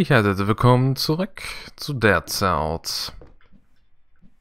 Ich heiße willkommen zurück zu der Zelt.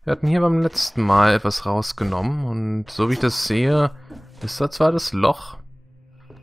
Wir hatten hier beim letzten Mal etwas rausgenommen und so wie ich das sehe, ist da zwar das Loch,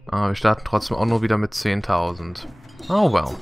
aber wir starten trotzdem auch nur wieder mit 10.000. Oh well.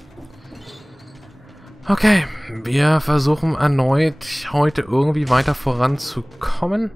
Okay, wir versuchen erneut heute irgendwie weiter voranzukommen.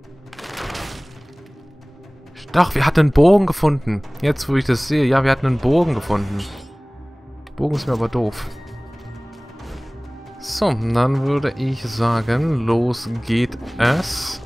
Doch, wir hatten einen Bogen gefunden. Jetzt, wo ich das sehe. Ja, wir hatten einen Bogen gefunden. Bogen ist mir aber doof. So, dann würde ich sagen, los geht es.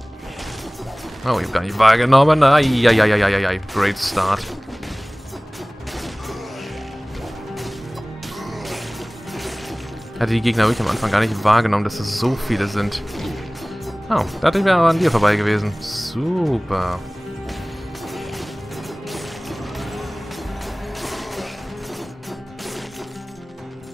Oh, ich habe gar nicht wahrgenommen. Eieieiei, great start. Hatte die Gegner wirklich am Anfang gar nicht wahrgenommen, dass es so viele sind. Oh, da hatte ich mir aber an dir vorbei gewesen. Super.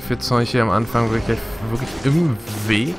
Für Zeug hier am Anfang wirklich, wirklich im Weg.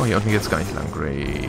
Oh, hier unten geht es gar nicht lang. Great.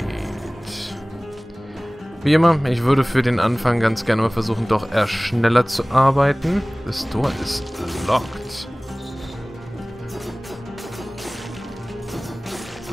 Wie immer, ich würde für den Anfang ganz gerne mal versuchen, doch eher schneller zu arbeiten. Das Tor ist locked.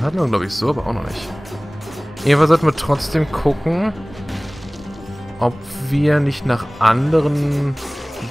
Hatten wir, glaube ich, so, aber auch noch nicht. Jedenfalls sollten wir trotzdem gucken, ob wir nicht nach anderen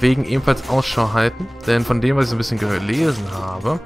wegen ebenfalls Ausschau halten. Denn von dem, was ich so ein bisschen gelesen habe,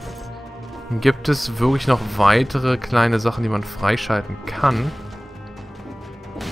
gibt es wirklich noch weitere kleine Sachen, die man freischalten kann.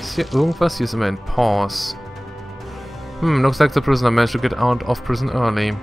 Ist hier irgendwas? Hier ist immer ein Pause. Hmm, looks like the prisoner managed to get out of prison early.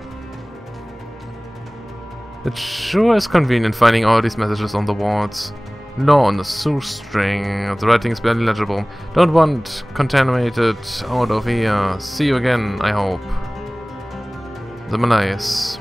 It sure is convenient finding all these messages on the walls. No on the shoestring. The writing is barely legible. Don't want contaminated out of here. See you again, I hope. The Manias.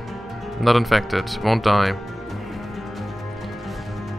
Not infected. Won't die.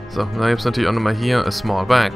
So, dann gibt es natürlich auch nochmal hier a small bag.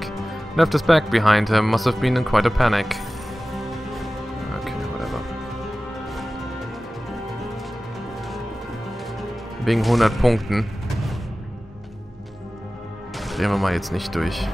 Left his bag behind him. Must have been in quite a panic. Okay, whatever. Wegen 100 Punkten. Drehen wir mal jetzt nicht durch.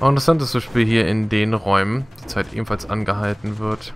Auch interessant ist das Spiel hier in den Räumen, die Zeit ebenfalls angehalten wird.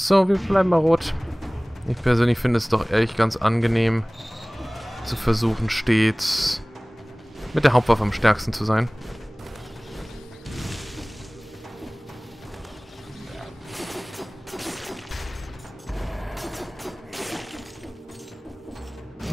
So, wir bleiben mal rot. Ich persönlich finde es doch ehrlich ganz angenehm, zu versuchen stets mit der Hauptwaffe am stärksten zu sein.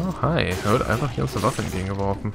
Oh, hi. Er wird einfach hier unsere Waffe entgegengeworfen.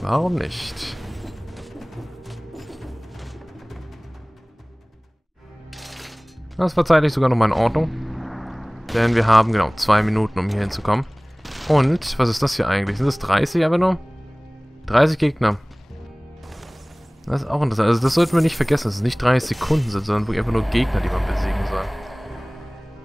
Warum nicht? Das war zeitlich sogar noch mal in Ordnung. Denn wir haben genau zwei Minuten, um hier hinzukommen. Und, was ist das hier eigentlich? Sind das 30 aber nur? 30 Gegner. Das ist auch interessant. Also das sollten wir nicht vergessen, dass es nicht 30 Sekunden sind, sondern wirklich einfach nur Gegner, die man besiegen soll.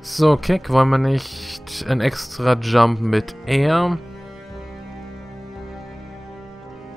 So, Kick, wollen wir nicht ein extra Jump mit Air?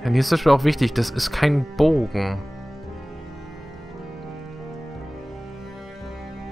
Ja, hier ist das Spiel auch wichtig, das ist kein Bogen.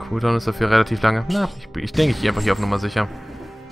Cooldown ist dafür relativ lange. Na, ich, ich denke, ich gehe einfach hier auf Nummer sicher.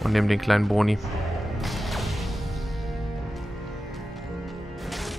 Und nehme den kleinen Boni.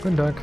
Guten Tag.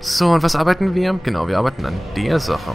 So, und was arbeiten wir? Genau, wir arbeiten an der Sache.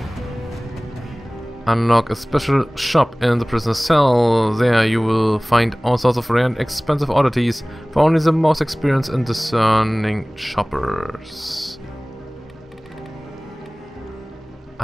Unlock a special shop in the prisoner's cell. There you will find all sorts of rare and expensive oddities for only the most experienced and discerning shoppers.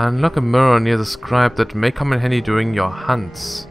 Unlock a mirror near the scribe that may come in handy during your hunts.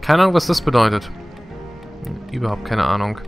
Keine Ahnung, was das bedeutet. Überhaupt keine Ahnung.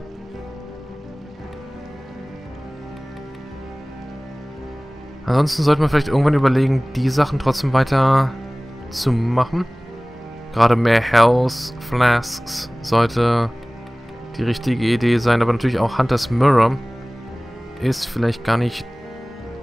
Ansonsten sollte man vielleicht irgendwann überlegen, die Sachen trotzdem weiter zu machen. Gerade mehr Hells, Flasks sollte die richtige Idee sein, aber natürlich auch Hunters Mirror ist vielleicht gar nicht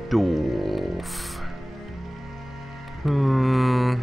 doof. Hm.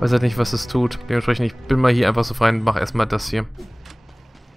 Weiß halt nicht, was es tut. Dementsprechend, ich bin mal hier einfach so frei und mache erstmal das hier.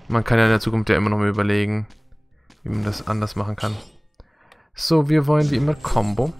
Man kann ja in der Zukunft ja immer noch mal überlegen, wie man das anders machen kann. So, wir wollen wie immer Combo.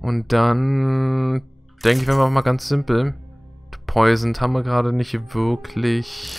Und dann denke ich, wenn wir mal ganz simpel Poisoned haben wir gerade nicht wirklich.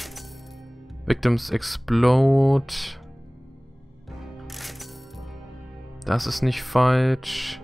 Victims explode. Das ist nicht falsch.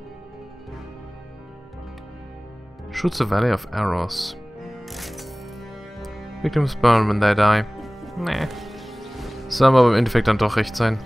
Shoots the Valley of Arrows. Victims burn when they die. Nee. Soll aber im Endeffekt dann doch recht sein.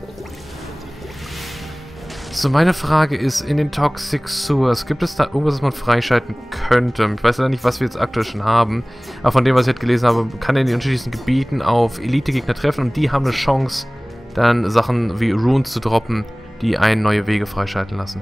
So, meine Frage ist, in den Toxic Sewers, gibt es da irgendwas, was man freischalten könnte? Ich weiß leider nicht, was wir jetzt aktuell schon haben, aber von dem, was ich jetzt gelesen habe, kann er in den unterschiedlichen Gebieten auf Elite-Gegner treffen und die haben eine Chance, dann Sachen wie Runes zu droppen, die einen neue Wege freischalten lassen.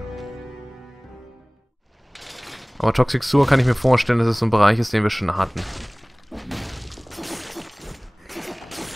Aber Toxic Sewer kann ich mir vorstellen, dass es so ein Bereich ist, den wir schon hatten.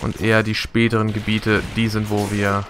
Und eher die späteren Gebiete, die sind, wo wir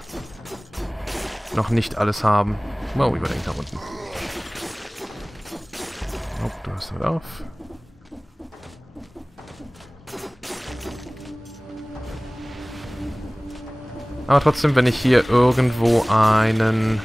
noch nicht alles haben. Oh, überdenkt da unten. Oh, du hast halt auf. Aber trotzdem, wenn ich hier irgendwo einen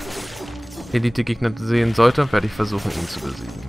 Elite-Gegner sehen sollte, werde ich versuchen, ihn zu besiegen.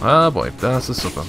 Ah, boy, das ist super.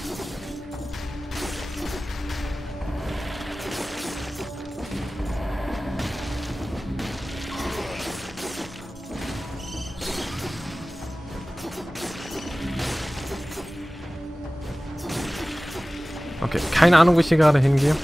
Okay, keine Ahnung, wo ich hier gerade hingehe.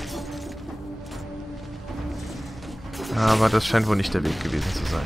Aber das scheint wohl nicht der Weg gewesen zu sein.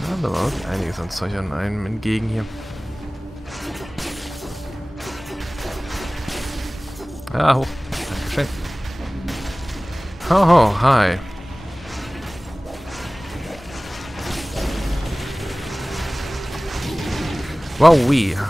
Ja, da war wirklich einiges an Zeug an einem entgegen hier. Ah, hoch. Dankeschön. Ho, ho, hi. Wow, wie. Hat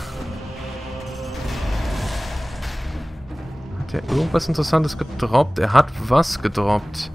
er irgendwas Interessantes gedroppt? Er hat was gedroppt.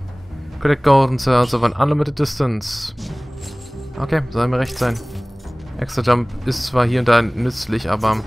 Collect Golden Cells of an Unlimited Distance. Okay, soll mir recht sein. Extra Jump ist zwar hier und da nützlich, aber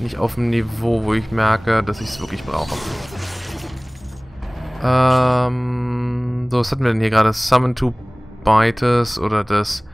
nicht auf dem Niveau, wo ich merke, dass ich es wirklich brauche. Ähm, so, was hatten wir denn hier gerade? Summon to Bites oder das...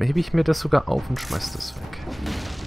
Hebe ich mir das sogar auf und schmeiß das weg.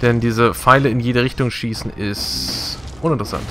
Denn diese Pfeile in jede Richtung schießen ist uninteressant.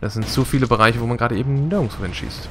Das sind zu viele Bereiche, wo man gerade eben nirgendwo hinschießt.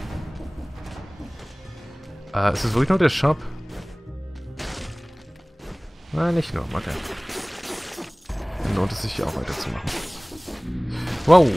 Äh, ist es wirklich nur der Shop? Nein, nicht nur. Okay. Dann lohnt es sich hier auch weiterzumachen. Wow.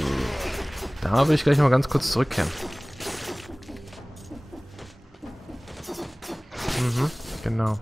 Da will ich gleich mal ganz kurz zurückkehren. Mhm, genau.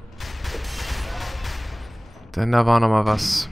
Denn da war noch mal was.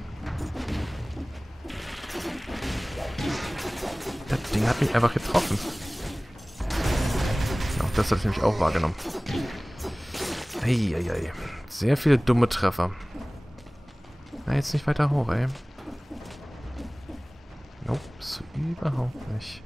Ding hat mich einfach getroffen. Das hatte ich nämlich auch wahrgenommen. Eieiei. Sehr viele dumme Treffer. Na, jetzt nicht weiter hoch, ey. Nope, so überhaupt nicht.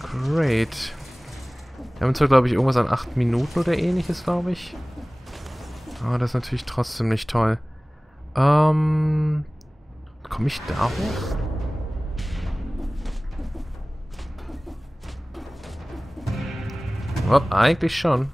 Great. Wir haben zwar, glaube ich, irgendwas an 8 Minuten oder ähnliches, glaube ich. Aber das ist natürlich trotzdem nicht toll. Ähm... Komme ich da hoch? Oh, eigentlich schon.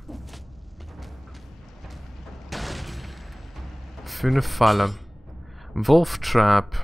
Für eine Falle. Wolf Trap.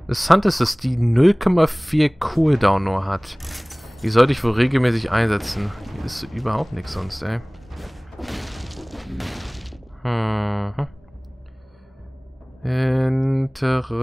Interessant ist, dass die 0,4 Cooldown nur hat. Die sollte ich wohl regelmäßig einsetzen. Hier ist überhaupt nichts sonst, ey. Hm. Interessant.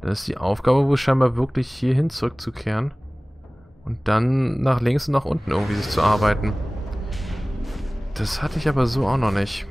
Dann ist die Aufgabe wohl scheinbar wirklich hierhin zurückzukehren. Und dann nach links und nach unten irgendwie sich zu arbeiten. Das hatte ich aber so auch noch nicht.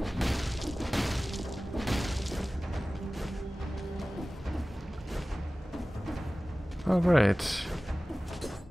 Alright.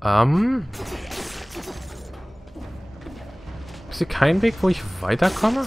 Ähm. Ist hier kein Weg, wo ich weiterkomme?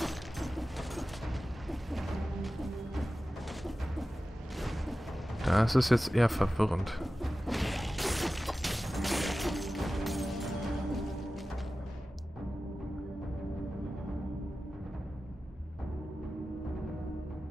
Das ist jetzt eher verwirrend.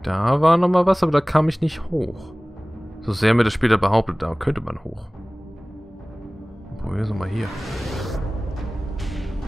Da war noch mal was, aber da kam ich nicht hoch. So sehr mir das später behauptet, da könnte man hoch. Probieren wir mal hier.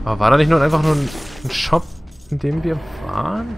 Aber war da nicht nur einfach nur ein, ein Shop, in dem wir waren?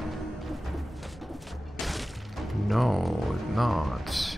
No, not.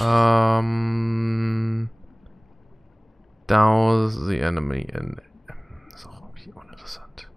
Ähm... Douse the enemy in... Das ist auch irgendwie uninteressant.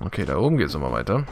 Okay, da oben geht es immer weiter.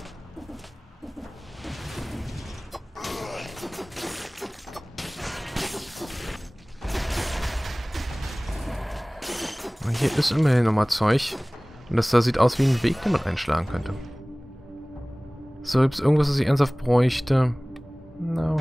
Hier ist immerhin nochmal Zeug. Und das da sieht aus wie ein Weg, den man einschlagen könnte. So, gibt es irgendwas, was ich ernsthaft bräuchte? No.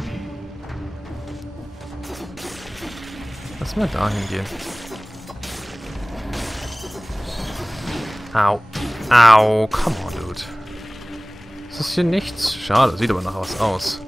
Lass mal dahin gehen. Au. Au, come on, dude. Ist das hier nichts? Schade, sieht aber nach was aus.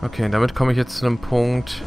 Okay, damit komme ich jetzt zu einem Punkt.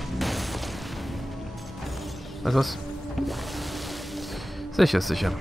Also was? Sicher, sicher.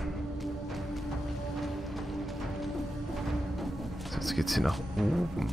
Jetzt geht's hier nach oben.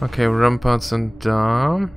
Okay, Ramparts sind da.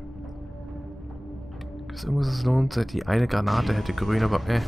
Es irgendwas, das lohnt? Die eine Granate hätte grün, aber äh.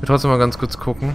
Wir trotzdem mal ganz kurz gucken.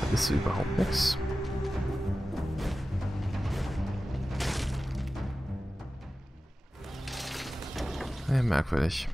Da ist überhaupt nichts. Hey, merkwürdig.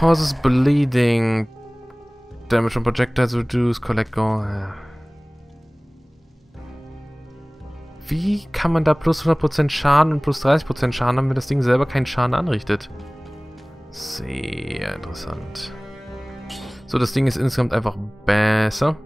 Causes bleeding. Damage on projectiles reduce, collect gold. Wie kann man da plus 100% Schaden und plus 30% Schaden haben, wenn das Ding selber keinen Schaden anrichtet? Sehr interessant. So, das Ding ist insgesamt einfach besser.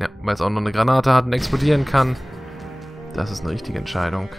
Ja, weil es auch noch eine Granate hat und explodieren kann. Das ist eine richtige Entscheidung.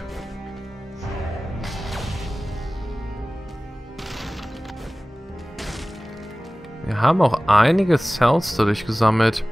Wir haben auch einige Cells dadurch gesammelt.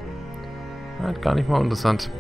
Ja, gar nicht mal interessant.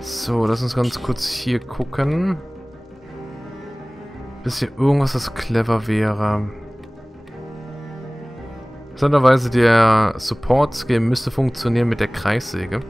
So, lass uns ganz kurz hier gucken. Bis hier irgendwas, das clever wäre. Interessanterweise, der Support-Skill müsste funktionieren mit der Kreissäge.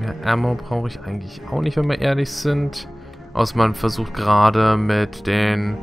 Mehr Ammo brauche ich eigentlich auch nicht, wenn wir ehrlich sind. Außer man versucht gerade mit den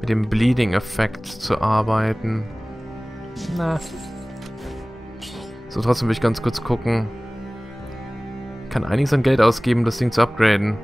mit dem Bleeding-Effekt zu arbeiten. Na. So, trotzdem will ich ganz kurz gucken. kann einiges an Geld ausgeben, das Ding zu upgraden.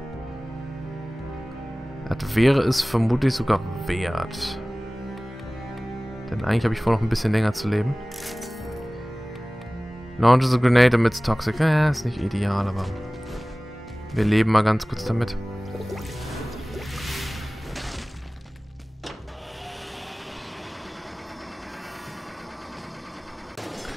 Das wäre es vermutlich sogar wert. Denn eigentlich habe ich vor, noch ein bisschen länger zu leben. Launches a grenade amidst toxic. Ja, ist nicht ideal, aber wir leben mal ganz kurz damit.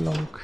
Klonk.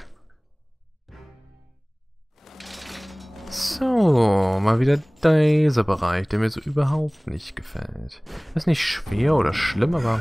So, mal wieder dieser Bereich, der mir so überhaupt nicht gefällt. Ist nicht schwer oder schlimm, aber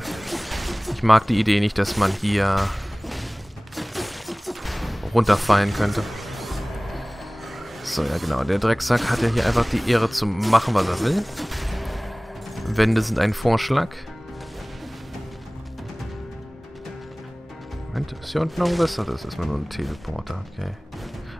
ich mag die Idee nicht, dass man hier runterfallen könnte. So, ja genau. Der Drecksack hat ja hier einfach die Ehre zu machen, was er will. Wände sind ein Vorschlag. Moment, ist hier unten noch was? Das ist erstmal nur ein Teleporter, okay.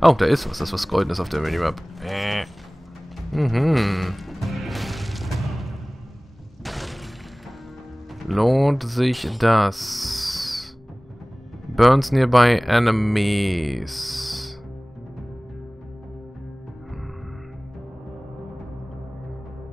Oh, da ist was. Das ist was Goldenes auf der Minimap. Äh. Mhm. Lohnt sich das? Burns nearby enemies.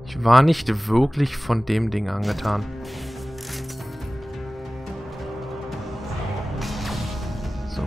Ich war nicht wirklich von dem Ding angetan.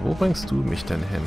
Wo bringst du mich denn hin?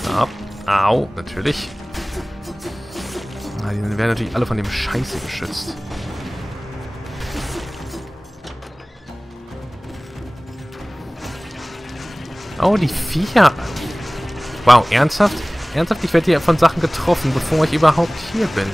Stop. Au, natürlich. Ah, die werden natürlich alle von dem Scheiße geschützt. Oh, die Viecher. Wow, ernsthaft? Ernsthaft? Ich werde hier von Sachen getroffen, bevor ich überhaupt hier bin.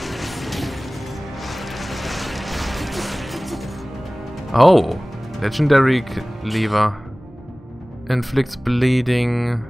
Oh. Legendary Lever. Inflicts bleeding.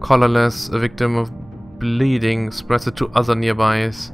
Colorless. A victim of bleeding spreads it to other nearbys.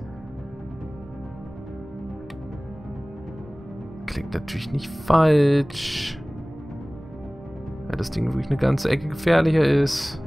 Klingt natürlich nicht falsch. Weil das Ding wirklich eine ganze Ecke gefährlicher ist.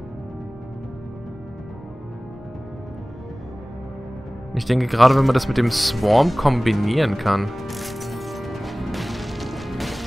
Ich denke, gerade wenn man das mit dem Swarm kombinieren kann.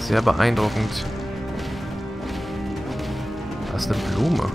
Sehr beeindruckend. Da ist eine Blume.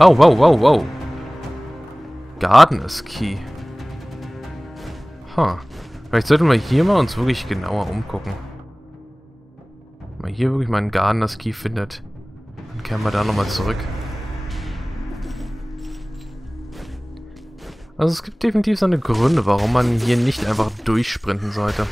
Oh, wow, wow, wow. Gardener's Key. Huh. Vielleicht sollten wir hier mal uns wirklich genauer umgucken. Wenn man hier wirklich mal einen Gardener's Key findet, dann kehren wir da nochmal zurück. Also es gibt definitiv seine Gründe, warum man hier nicht einfach durchsprinten sollte.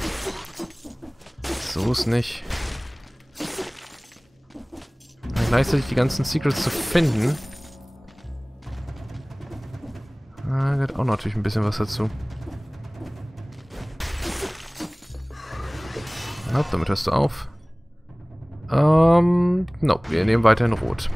So ist nicht. Gleichzeitig die ganzen Secrets zu finden, ah, gehört auch natürlich ein bisschen was dazu. Ja, damit hörst du auf. Ähm, no, wir nehmen weiterhin Rot.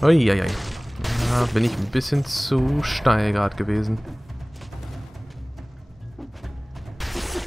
Uiuiui. Da bin ich ein bisschen zu steil gerade gewesen.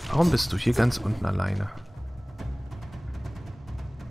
Warum bist du hier ganz unten alleine?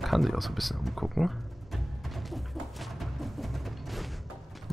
Kann sich auch so ein bisschen umgucken.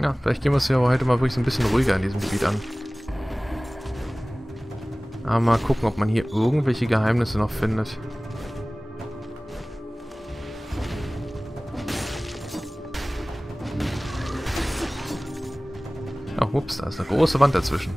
Ja, vielleicht gehen wir es ja heute mal wirklich so ein bisschen ruhiger in diesem Gebiet an. Aber mal gucken, ob man hier irgendwelche Geheimnisse noch findet. Ups, da ist eine große Wand dazwischen.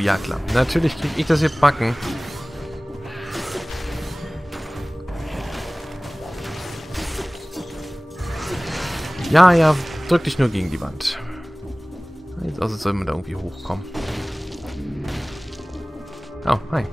Ja, klar. Natürlich kriege ich das hier backen. Ja, ja, drück dich nur gegen die Wand. Jetzt aus, als soll man da irgendwie hochkommen. Oh, hi.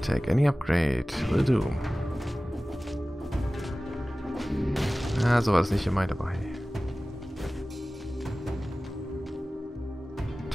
Take any upgrade. Will do. Ah, so war das nicht immer dabei.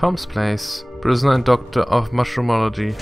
Tom's Place. Prisoner and Doctor of Mushroomology.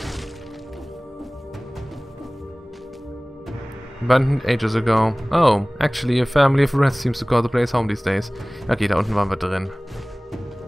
Abandoned ages ago. Oh, actually a family of rats seems to call the place home these days. Okay, da unten waren wir drin.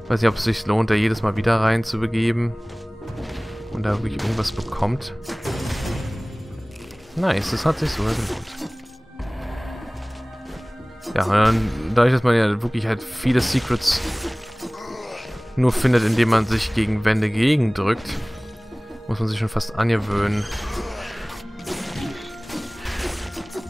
Weiß nicht, ob es sich lohnt, da jedes Mal wieder rein zu begeben. Und da wirklich irgendwas bekommt. Nice, das hat sich so gelohnt. Ja, und dann, dadurch, dass man ja wirklich halt viele Secrets nur findet, indem man sich gegen Wände gegendrückt, muss man sich schon fast angewöhnen,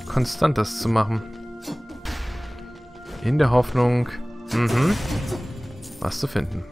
konstant das zu machen. In der Hoffnung, mhm, was zu finden.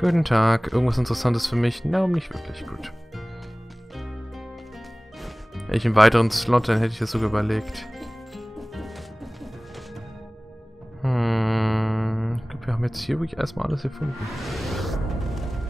Guten Tag, irgendwas Interessantes für mich? No, nicht wirklich, gut. Welchen weiteren Slot, dann hätte ich das sogar überlegt. Hier wirklich erstmal alles gefunden.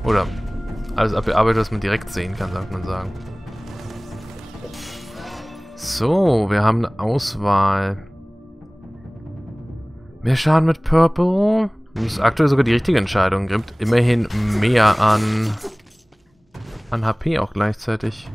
Oder alles abgearbeitet, was man direkt sehen kann, sagt man sagen. So, wir haben eine Auswahl. Mehr Schaden mit Purple. Das ist aktuell sogar die richtige Entscheidung. Grimmt immerhin mehr an, an HP auch gleichzeitig.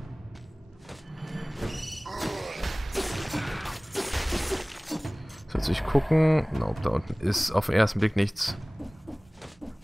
Jetzt ich gucken. Nope, da unten ist auf den ersten Blick nichts.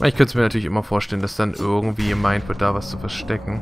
Ich könnte mir natürlich immer vorstellen, dass dann irgendwie gemeint wird, da was zu verstecken.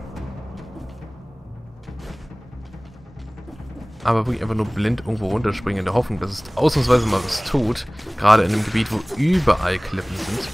Aber wirklich einfach nur blind irgendwo runterspringen in der Hoffnung, dass es ausnahmsweise mal was tut. Gerade in einem Gebiet, wo überall Klippen sind.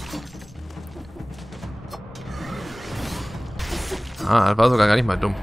Ah, das war sogar gar nicht mal dumm.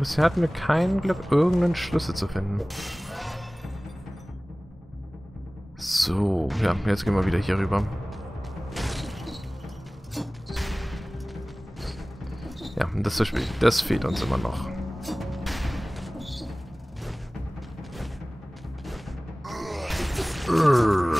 Bisher hatten wir kein Glück, irgendeinen Schlüssel zu finden. So, ja, jetzt gehen wir wieder hier rüber. Ja, das, das fehlt uns immer noch. Genau.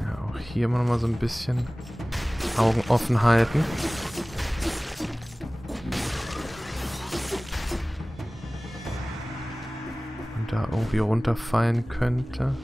Ja, auch hier immer noch mal so ein bisschen Augen offen halten. Da irgendwie runterfallen könnte.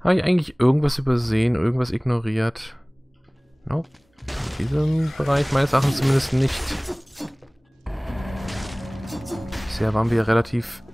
Habe ich eigentlich irgendwas übersehen, irgendwas ignoriert? Nope. In diesem Bereich meines Erachtens zumindest nicht. Bisher waren wir relativ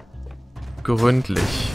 gründlich.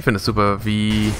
Ich finde es super, wie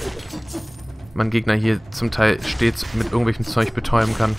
man Gegner hier zum Teil stets mit irgendwelchem Zeug betäuben kann.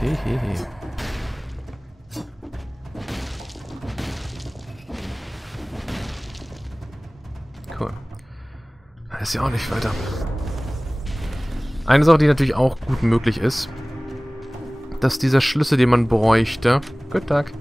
Hehehe. Cool. Ist ja auch nicht weiter. Eine Sache, die natürlich auch gut möglich ist, dass dieser Schlüssel, den man bräuchte... Guten Tag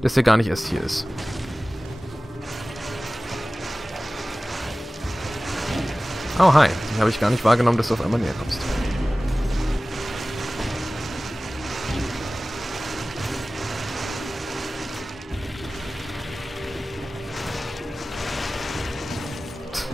dass der gar nicht erst hier ist. Oh, hi. Habe ich gar nicht wahrgenommen, dass du auf einmal näher kommst.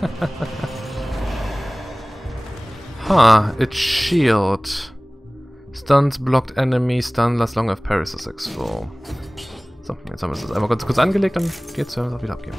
ha, it's shield. Stuns blocked enemy, stun lasts long if Paris is successful. Jetzt haben wir es einmal ganz kurz angelegt, dann geht's, werden wir es auch wieder abgeben.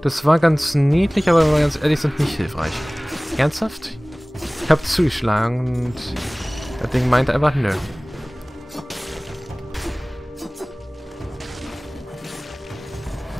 Das war ganz niedlich, aber wenn wir ganz ehrlich sind, nicht hilfreich. Ernsthaft? Ich habe zugeschlagen und das Ding meinte einfach nö.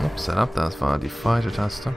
Upsala, das war die falsche Taste.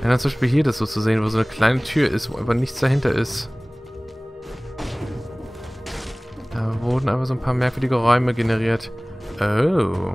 Wenn dann zum Beispiel hier das so zu sehen, wo so eine kleine Tür ist, wo aber nichts dahinter ist. Wurden aber so ein paar merkwürdige Räume generiert. Oh.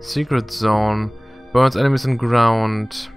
Secret Zone. Burns enemies in ground.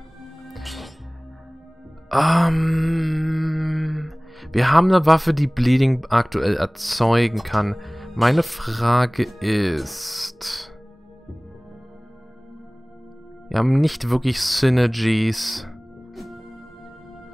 Ähm... Wir haben eine Waffe, die Bleeding aktuell erzeugen kann. Meine Frage ist... Wir haben nicht wirklich Synergies.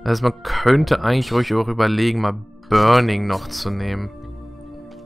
Also man könnte eigentlich ruhig auch überlegen, mal Burning noch zu nehmen.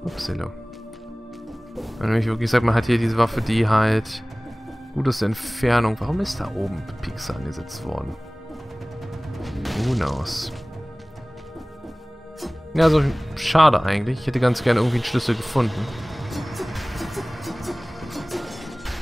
Upsilo. Wenn nämlich wirklich sagt, man hat hier diese Waffe, die halt guteste Entfernung. Warum ist da oben Pixel angesetzt worden? Who knows? Ja, so schade eigentlich. Ich hätte ganz gerne irgendwie einen Schlüssel gefunden.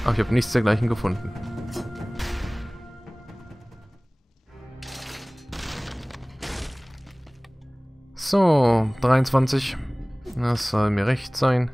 Aber ich habe nichts dergleichen gefunden. So, 23. Das soll mir recht sein.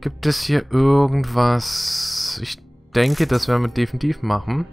Gibt es hier irgendwas? Ich denke, das werden wir definitiv machen.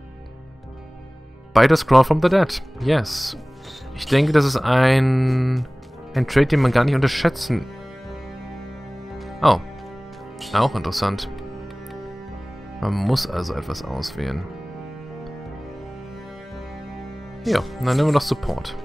By the Scroll from the Dead. Yes. Ich denke, das ist ein... Ein Trade, den man gar nicht unterschätzen... Oh. Auch interessant. Man muss also etwas auswählen. Ja, dann nehmen wir doch Support.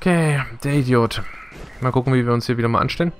Okay, der Idiot. Mal gucken, wie wir uns hier wieder mal anstellen.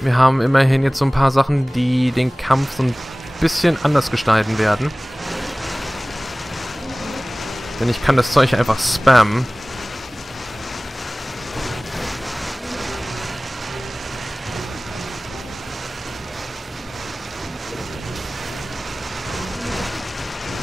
Wir haben immerhin jetzt so ein paar Sachen, die den Kampf so ein bisschen anders gestalten werden. Denn ich kann das Zeug einfach spammen.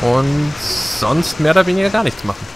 Und sonst mehr oder weniger gar nichts machen.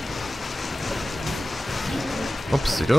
Ups, du.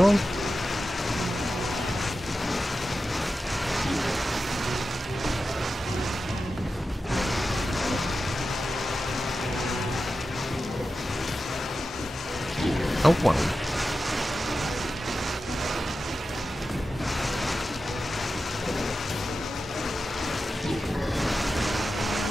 Oh, one.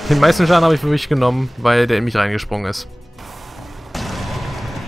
Den meisten Schaden habe ich für mich genommen, weil der in mich reingesprungen ist.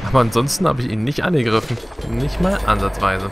Aber ansonsten habe ich ihn nicht angegriffen. Nicht mal ansatzweise.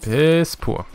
Piss pur.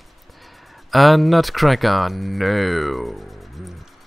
A Nutcracker. No.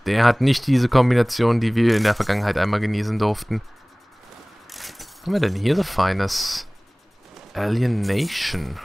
Der hat nicht diese Kombination, die wir in der Vergangenheit einmal genießen durften. Was haben wir denn hier so feines? Alienation.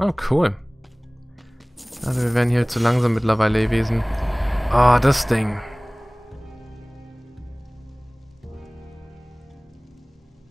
Oh, cool. Also wir werden hier zu langsam mittlerweile gewesen. Ah, das Ding.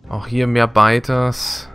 Auch hier mehr Biters.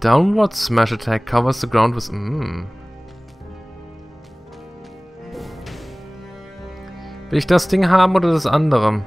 Downward Smash Attack covers the ground with... Mm. Will ich das Ding haben oder das andere?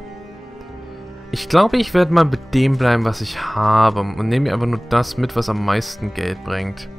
Ich glaube, ich werde mal mit dem bleiben, was ich habe. Und nehme mir einfach nur das mit, was am meisten Geld bringt.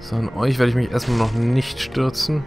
So, an euch werde ich mich erstmal noch nicht stürzen.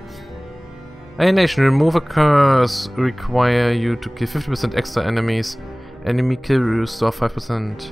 Nation, remove a curse require you to kill 50% extra enemies. Enemy kill restore 5%.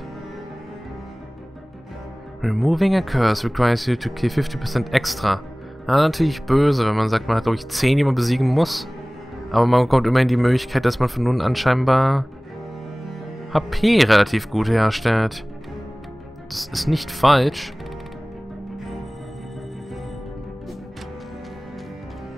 Removing a curse requires you to kill 50% extra. Na, natürlich böse, wenn man sagt, man hat, glaube ich, 10 jemand besiegen muss. Aber man bekommt immerhin die Möglichkeit, dass man von nun an scheinbar HP relativ gut herstellt. Das ist nicht falsch.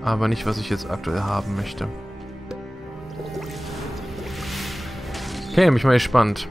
Aber nicht, was ich jetzt aktuell haben möchte. Okay, bin ich mal gespannt.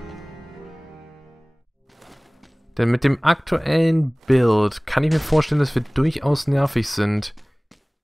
Denn mit dem aktuellen Bild kann ich mir vorstellen, dass wir durchaus nervig sind.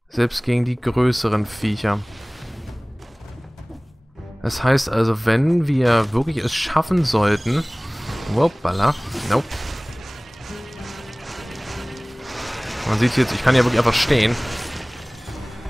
Selbst gegen die größeren Viecher. Das heißt also, wenn wir wirklich es schaffen sollten... Whoopala. Nope. Man sieht jetzt, ich kann ja wirklich einfach stehen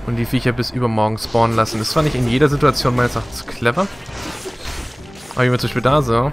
und die Viecher bis übermorgen spawnen lassen. Das war nicht in jeder Situation meines Erachtens clever. Aber wie wir zum Beispiel da so,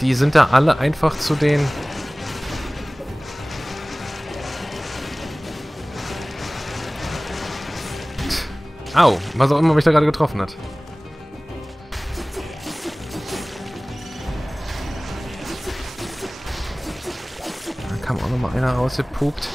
die sind da alle einfach zu den... Au, was auch immer mich da gerade getroffen hat. Da kam auch nochmal einer rausgepupt.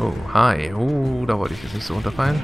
Oh, hi. Oh, da wollte ich jetzt nicht so runterfallen.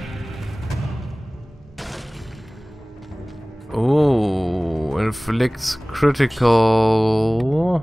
Oh, inflicts critical.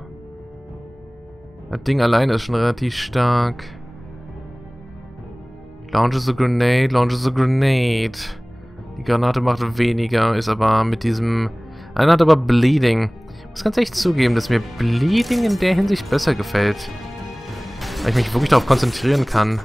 Das Ding alleine ist schon relativ stark. Launches a grenade, launches a grenade. Die Granate macht weniger, ist aber mit diesem... Einer hat aber Bleeding. Ich muss ganz ehrlich zugeben, dass mir Bleeding in der Hinsicht besser gefällt. Weil ich mich wirklich darauf konzentrieren kann.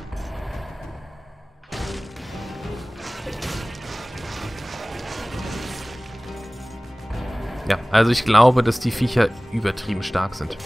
Ja, also ich glaube, dass die Viecher übertrieben stark sind.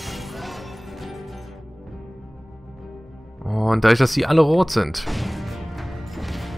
Und dadurch, dass sie alle rot sind,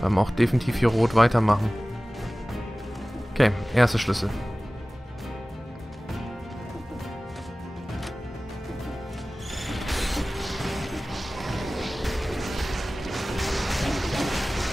werden wir auch definitiv hier rot weitermachen. Okay, erster Schlüssel.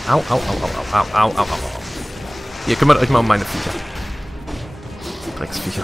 Au, au, au, au, au, au, au, au, au. Ihr kümmert euch mal um meine Viecher. Drecksviecher.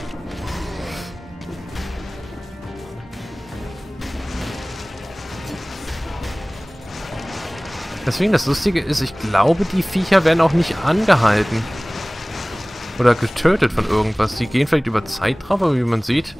Deswegen, das Lustige ist, ich glaube, die Viecher werden auch nicht angehalten. Oder getötet von irgendwas. Die gehen vielleicht über Zeit drauf, aber wie man sieht,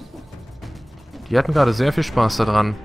die hatten gerade sehr viel Spaß daran.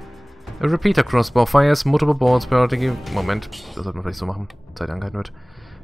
A repeater crossbow fires multiple bolts periodically... Moment, das sollte man vielleicht so machen. Zeit angehalten wird.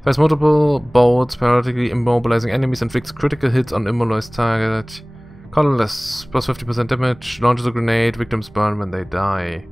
Fires multiple bolts periodically immobilizing enemies and inflicts critical hits on immobilized target. Colorless, plus 50% damage, launches a grenade, victims burn when they die.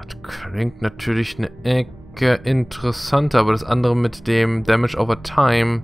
Das klingt natürlich eine Ecke interessanter, aber das andere mit dem Damage over Time...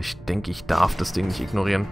Ich denke, ich darf das Ding nicht ignorieren.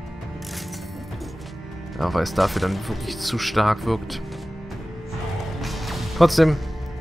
Ja, weil es dafür dann wirklich zu stark wirkt. Trotzdem,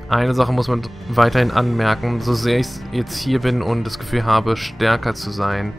eine Sache muss man weiterhin anmerken. So sehr ich jetzt hier bin und das Gefühl habe, stärker zu sein,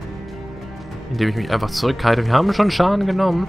indem ich mich einfach zurückhalte. Wir haben schon Schaden genommen.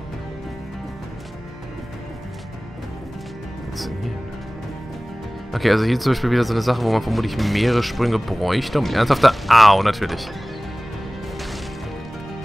Okay, also hier zum Beispiel wieder so eine Sache, wo man vermutlich mehrere Sprünge bräuchte, um ernsthafter... Au, natürlich.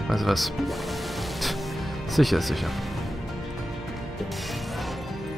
Also was? Sicher, sicher.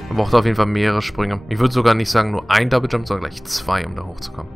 Man braucht auf jeden Fall mehrere Sprünge. Ich würde sogar nicht sagen nur ein Double Jump, sondern gleich zwei, um da hochzukommen.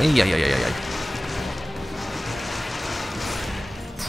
Eieieiei.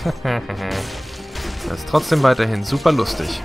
das ist trotzdem weiterhin super lustig.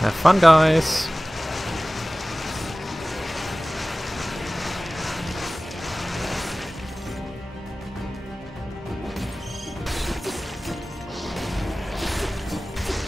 Have fun, guys!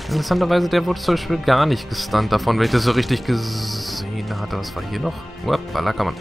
Interessanterweise, der wurde zum Beispiel gar nicht gestunt davon, wenn ich das so richtig gesehen hatte. Was war hier noch? Uppala, kann man.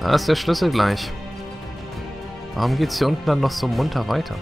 Da ist der Schlüssel gleich. Warum geht es hier unten dann noch so munter weiter?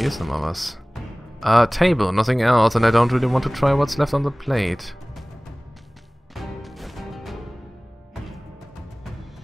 Oh, hier ist nochmal. A table, nothing else, and I don't really want to try what's left on the plate.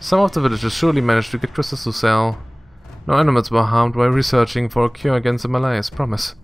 Some of the villagers surely managed to get crystals to sell. No animals were harmed while researching for a cure against the Malays, promise.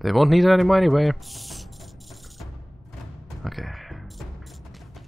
They won't need it anymore anyway. Okay.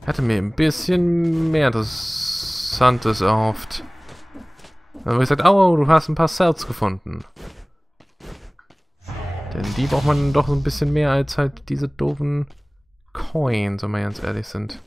Hätte mir ein bisschen mehr Interessantes erhofft. Dann habe ich gesagt, oh, du hast ein paar Cells gefunden. Denn die braucht man doch ein bisschen mehr als halt diese doofen Coins, wenn wir ganz ehrlich sind.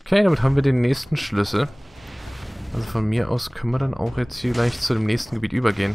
Okay, damit haben wir den nächsten Schlüssel. Also von mir aus können wir dann auch jetzt hier gleich zu dem nächsten Gebiet übergehen.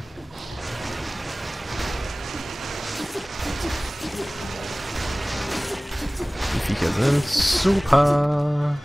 Die Viecher sind super.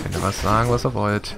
Könnt ihr was sagen, was ihr wollt.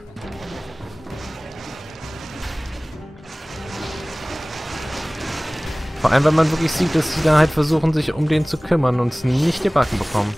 Vor allem, wenn man wirklich sieht, dass sie da halt versuchen, sich um den zu kümmern und es nicht die Backen bekommen.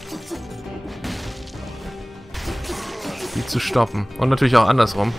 die zu stoppen. Und natürlich auch andersrum.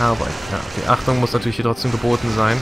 Aber, ja, die Achtung muss natürlich hier trotzdem geboten sein.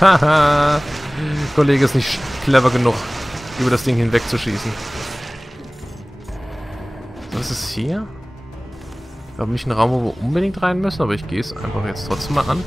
Haha! Kollege ist nicht clever genug, über das Ding hinwegzuschießen. Was ist hier? Ich glaube nicht ein Raum, wo wir unbedingt rein müssen, aber ich gehe es einfach jetzt trotzdem mal an.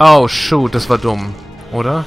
Oh, shoot, das war dumm. Oder?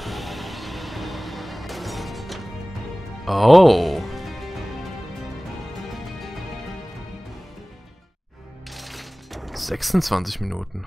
Oh. Sechsundzwanzig Minuten.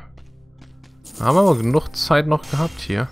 Haben wir aber genug Zeit noch gehabt hier.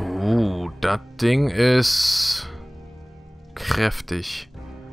Uh, das Ding ist kräftig.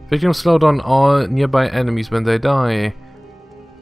Victim slow down all nearby enemies when they die.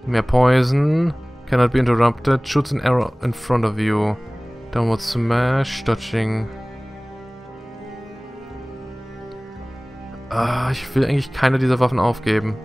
Mehr Poison. Cannot be interrupted. Shoots an arrow in front of you. Downward Smash, Dodging. Ah, ich will eigentlich keine dieser Waffen aufgeben.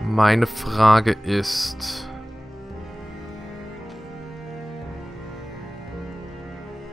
Meine Frage ist...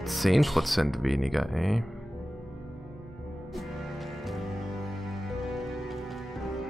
Zehn Prozent weniger, ey.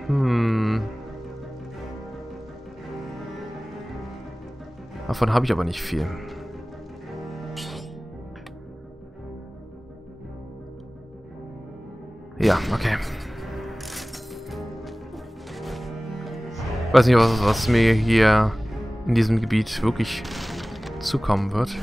Hm... Davon habe ich aber nicht viel. Ja, okay. Ich weiß nicht, was, was mir hier in diesem Gebiet wirklich zukommen wird.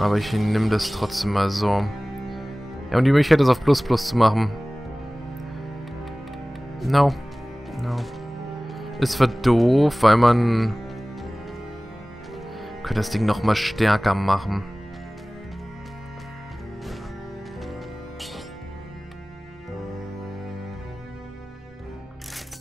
Aber ich nehme das trotzdem mal so. Ja, und die Möglichkeit, das auf Plus Plus zu machen, No. No. Ist zwar doof, weil man... Könnte das Ding noch mal stärker machen.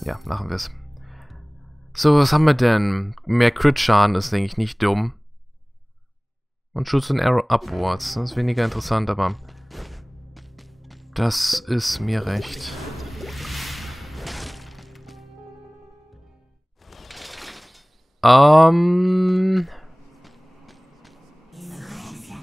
Ja, machen wir es. So, was haben wir denn? Mehr Crit-Schaden ist, denke ich, nicht dumm. Und Schutz und Arrow upwards. Das ist weniger interessant, aber... Das ist mir recht. Um.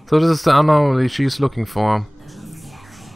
So this is the anomaly she's looking for.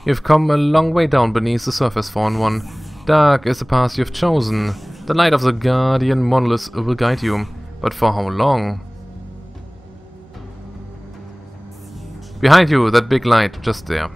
You've come a long way down beneath the surface, Fallen One. Dark is the path you've chosen. The light of the Guardian Monolith will guide you. But for how long? Behind you, that big light, just there.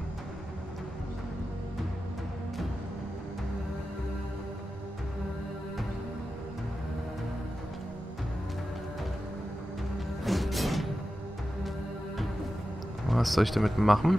Was soll ich damit machen?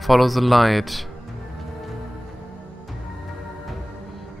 Follow the light.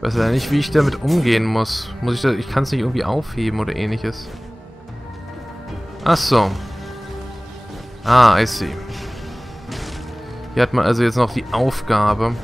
weiß ja nicht, wie ich damit umgehen muss. Muss ich das... Ich kann es nicht irgendwie aufheben oder ähnliches. Ach so. Ah, I see. Hier hat man also jetzt noch die Aufgabe,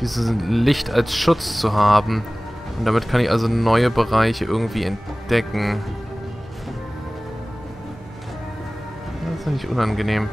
dieses Licht als Schutz zu haben. Und damit kann ich also neue Bereiche irgendwie entdecken. Das ist ja nicht unangenehm.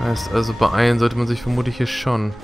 Heißt also, beeilen sollte man sich vermutlich hier schon.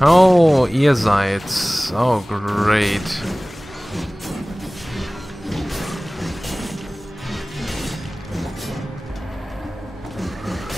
Oh, ihr seid's. Oh, great.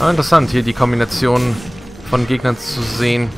Ah, interessant, hier die Kombination von Gegnern zu sehen.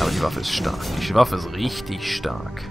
Aber die Waffe ist stark. Die Waffe ist richtig stark.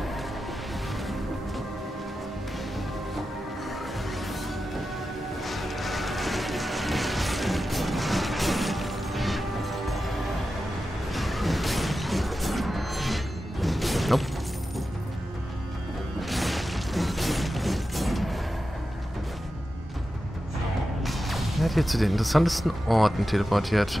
Den interessantesten Orten teleportiert.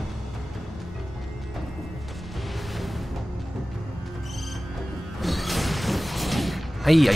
Eieiei.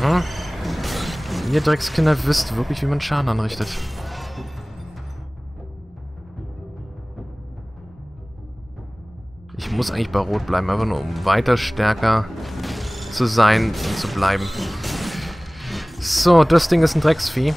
Mhm. Ihr Dreckskinder wisst wirklich, wie man Schaden anrichtet. Ich muss eigentlich bei Rot bleiben, einfach nur um weiter stärker zu sein und zu bleiben. So, das Ding ist ein Drecksvieh.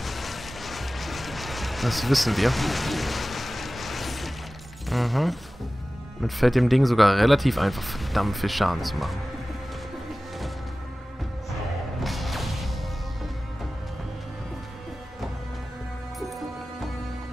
Das wissen wir. Mhm. Mit fällt dem Ding sogar relativ einfach verdammt viel Schaden zu machen.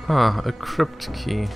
Ah, a Crypt Key.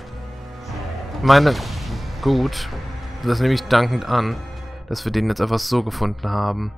Meine, gut. Das nehme ich dankend an, dass wir den jetzt einfach so gefunden haben.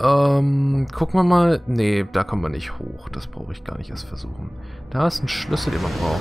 Ähm, gucken wir mal. Nee, da kommen wir nicht hoch. Das brauche ich gar nicht erst versuchen. Da ist ein Schlüssel, den man braucht.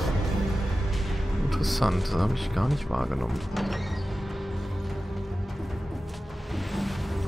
Interessant, das habe ich gar nicht wahrgenommen.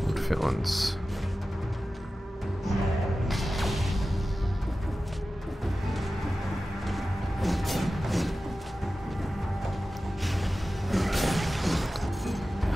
Gut für uns.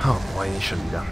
Oh, boy, nicht schon wieder.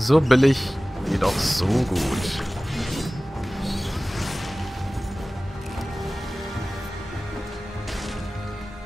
So billig, jedoch so gut.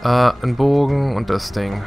Äh, ein Bogen und das Ding.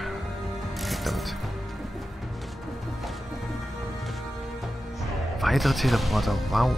Damit. Weitere Teleporter. Wow.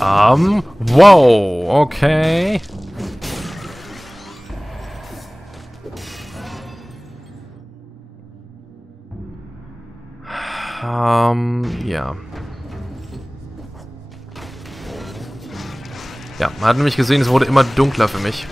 Ähm, um, wow, okay. Um, ja. Ja, man hat nämlich gesehen, es wurde immer dunkler für mich.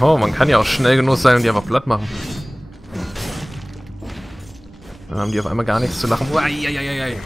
Hoho, man kann ja auch schnell genug sein und die einfach platt machen. Dann haben die auf einmal gar nichts zu lachen. Uaiaiaiai.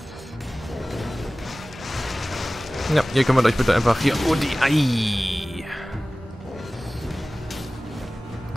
Ja, ihr kümmert euch bitte einfach hier. Oh, die Ei.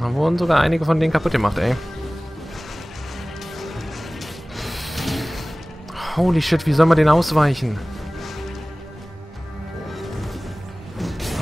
Da wurden sogar einige von denen kaputt gemacht, ey. Holy shit, wie soll man den ausweichen?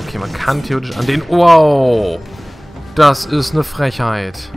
Okay, man kann theoretisch an den... Wow! Das ist eine Frechheit.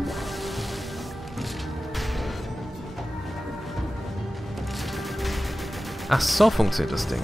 Ach so funktioniert das Ding.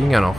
Ging ja noch.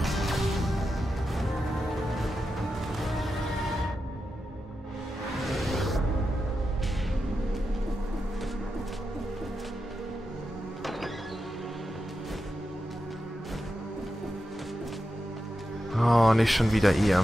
Oh, nicht schon wieder ihr.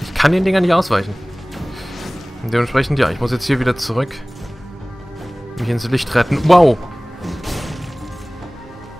Ich kann den Dinger nicht ausweichen. Dementsprechend, ja, ich muss jetzt hier wieder zurück. Mich ins Licht retten. Wow!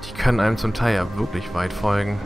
Die können einem zum Teil ja wirklich weit folgen.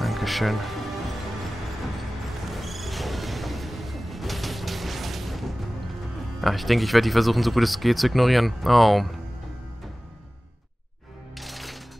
Dankeschön. Ja, ich denke, ich werde die versuchen, so gut es geht, zu ignorieren. Oh.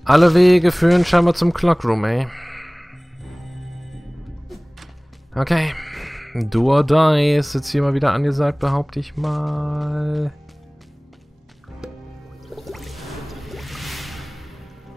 Alle Wege führen scheinbar zum Clockroom, ey. Okay. Do or die ist jetzt hier mal wieder angesagt, behaupte ich mal.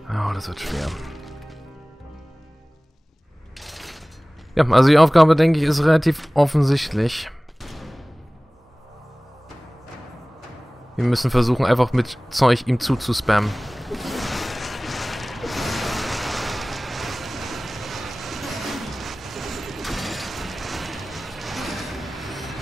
Oh, das wird schwer. Ja, also die Aufgabe, denke ich, ist relativ offensichtlich. Wir müssen versuchen, einfach mit Zeug ihm zuzuspammen.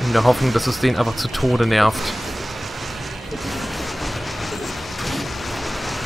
In der Hoffnung, dass es den einfach zu Tode nervt.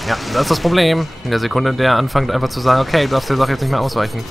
Ja, das ist das Problem. In der Sekunde, der anfängt einfach zu sagen, okay, du darfst der Sache jetzt nicht mehr ausweichen.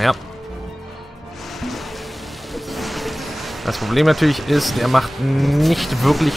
Ja. Das Problem natürlich ist, er macht nicht wirklich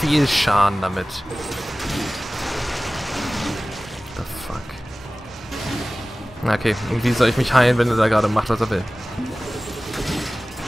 viel Schaden damit. Okay, und wie soll ich mich heilen, wenn er da gerade macht, was er will?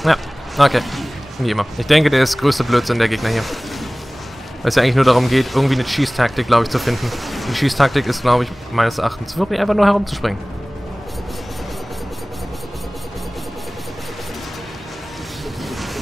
Ja, okay. Wie immer. Ich denke, der ist größte Blödsinn, der Gegner hier. Weil es ja eigentlich nur darum geht, irgendwie eine Cheese-Taktik, glaube ich, zu finden. Die Cheese-Taktik ist, glaube ich, meines Erachtens wirklich einfach nur herumzuspringen.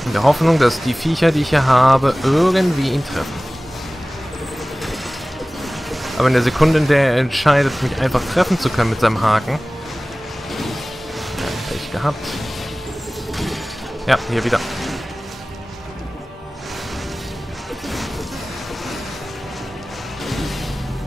In der Hoffnung, dass die Viecher, die ich hier habe, irgendwie ihn treffen. Aber in der Sekunde, in der er entscheidet, mich einfach treffen zu können mit seinem Haken... Ja, Pech gehabt. Ja, hier wieder.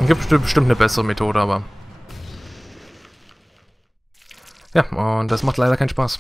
Gibt bestimmt eine bessere Methode, aber... Ja, und das macht leider keinen Spaß.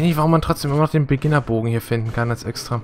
Verstehe nicht, warum man trotzdem immer noch den Beginnerbogen hier finden kann als extra.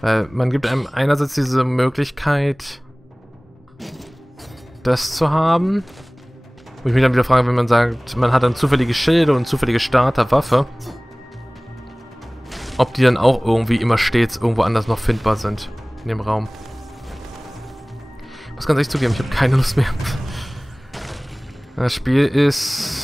Weil man gibt einem einerseits diese Möglichkeit, das zu haben. Wo ich mich dann wieder frage, wenn man sagt, man hat dann zufällige Schilde und zufällige Starterwaffe. Ob die dann auch irgendwie immer stets irgendwo anders noch findbar sind in dem Raum. Ich muss ganz ehrlich zugeben, ich habe keine Lust mehr. Das Spiel ist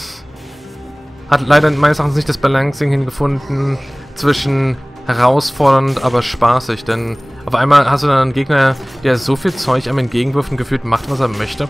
hat leider meines Erachtens nicht das Balancing hingefunden zwischen herausfordernd, aber spaßig, denn auf einmal hast du dann einen Gegner, der so viel Zeug am entgegenwirft und gefühlt macht, was er möchte.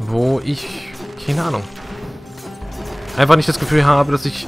Wo ich, keine Ahnung, einfach nicht das Gefühl habe, dass ich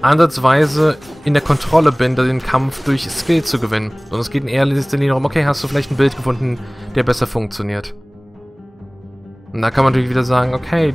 ansatzweise in der Kontrolle bin, den Kampf durch Skill zu gewinnen. Sondern es geht in erster Linie darum, okay, hast du vielleicht ein Bild gefunden, der besser funktioniert. Und da kann man natürlich wieder sagen, okay,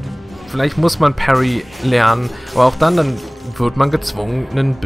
vielleicht muss man Parry lernen, aber auch dann, dann wird man gezwungen, einen,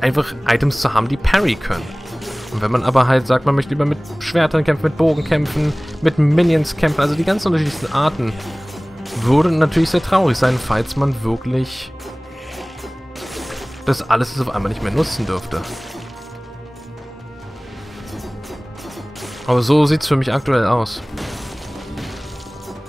einfach Items zu haben, die Parry können. Und wenn man aber halt sagt, man möchte lieber mit Schwertern kämpfen, mit Bogen kämpfen, mit Minions kämpfen, also die ganz unterschiedlichsten Arten, würde natürlich sehr traurig sein, falls man wirklich das alles auf einmal nicht mehr nutzen dürfte. Aber so sieht es für mich aktuell aus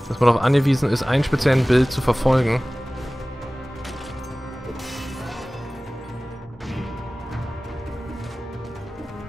dass man darauf angewiesen ist, einen speziellen Bild zu verfolgen.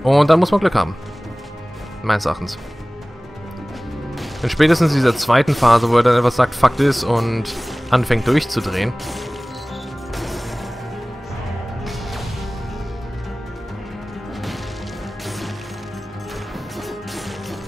Und dann muss man Glück haben. Meines Erachtens. Denn spätestens in dieser zweiten Phase, wo er dann etwas sagt, Fakt ist und anfängt durchzudrehen.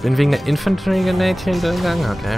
Bin wegen der Infantry Grenade hintergegangen? Okay.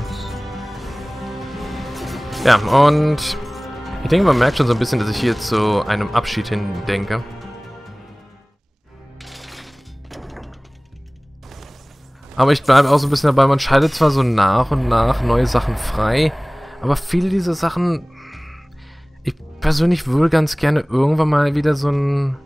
Ja, und ich denke, man merkt schon so ein bisschen, dass ich hier zu einem Abschied hin denke. Aber ich bleibe auch so ein bisschen dabei, man schaltet zwar so nach und nach neue Sachen frei, aber viele dieser Sachen... Ich persönlich würde ganz gerne irgendwann mal wieder so ein...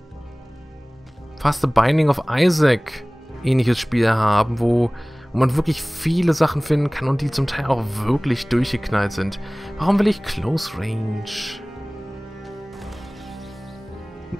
Fast the Binding of Isaac ähnliches Spiel haben, wo, wo man wirklich viele Sachen finden kann und die zum Teil auch wirklich durchgeknallt sind. Warum will ich Close Range?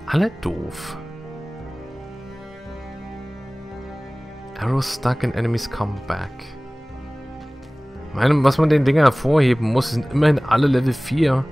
Alle doof. Arrows stuck in enemies come back. Meine, was man den Dinger hervorheben muss, sind immerhin alle Level 4.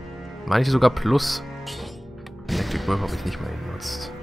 Manche sogar plus. Electric Whip habe ich nicht mehr genutzt.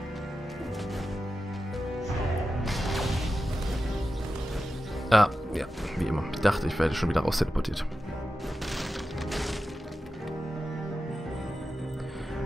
Ah, ja, wie immer. Ich dachte, ich werde schon wieder raus teleportiert.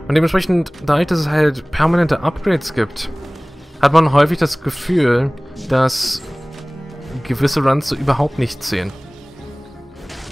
Und dementsprechend, dadurch, dass es halt permanente Upgrades gibt, hat man häufig das Gefühl, dass gewisse Runs so überhaupt nicht zählen.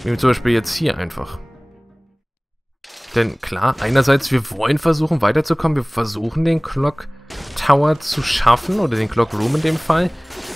Wie zum Beispiel jetzt hier einfach. Denn klar, einerseits, wir wollen versuchen weiterzukommen, wir versuchen den Clock Tower zu schaffen, oder den Clock Room in dem Fall,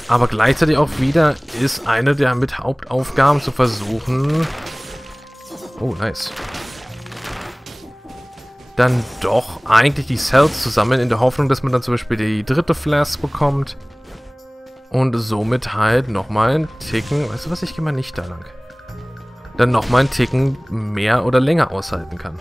aber gleichzeitig auch wieder ist eine der mit Hauptaufgaben zu versuchen... Oh, nice. Dann doch eigentlich die Cells zusammen in der Hoffnung, dass man dann zum Beispiel die dritte Flask bekommt. Und somit halt nochmal einen Ticken, weißt du was, ich gehe mal nicht da lang. Dann nochmal einen Ticken mehr oder länger aushalten kann.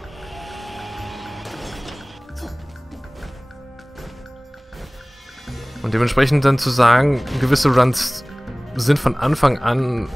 Und dementsprechend dann zu sagen, gewisse Runs sind von Anfang an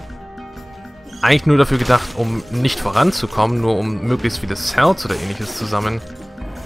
eigentlich nur dafür gedacht, um nicht voranzukommen, nur um möglichst viele Cells oder ähnliches zu sammeln.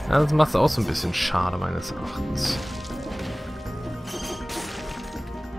Ja, das macht es auch so ein bisschen schade, meines Erachtens.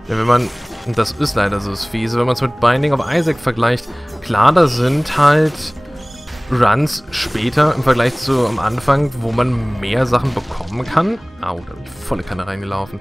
Ja, wenn man, und das ist leider so das Fiese, wenn man es mit Binding of Isaac vergleicht, klar, da sind halt Runs später im Vergleich zu am Anfang, wo man mehr Sachen bekommen kann. Au, da bin ich volle Kanne reingelaufen.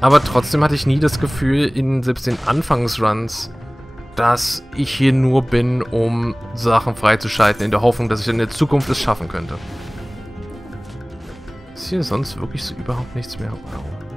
Aber trotzdem hatte ich nie das Gefühl, in selbst den Anfangsruns dass ich hier nur bin, um Sachen freizuschalten, in der Hoffnung, dass ich in der Zukunft es schaffen könnte. Ist hier sonst wirklich so überhaupt nichts mehr? Wow.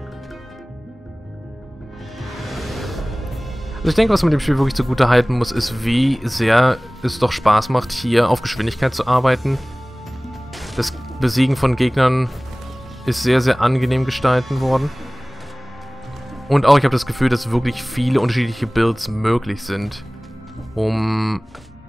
Also ich denke, was man dem Spiel wirklich zugute halten muss, ist, wie sehr es doch Spaß macht, hier auf Geschwindigkeit zu arbeiten. Das Besiegen von Gegnern ist sehr, sehr angenehm gestalten worden. Und auch, ich habe das Gefühl, dass wirklich viele unterschiedliche Builds möglich sind, um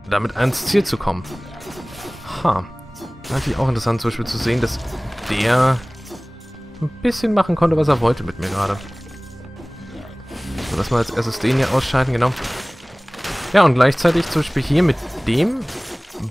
damit ans Ziel zu kommen. Ha. Natürlich auch interessant zum Beispiel zu sehen, dass der ein bisschen machen konnte, was er wollte mit mir gerade. So, lass mal als erstes den hier ausschalten, genau. Ja, und gleichzeitig zum Beispiel hier mit dem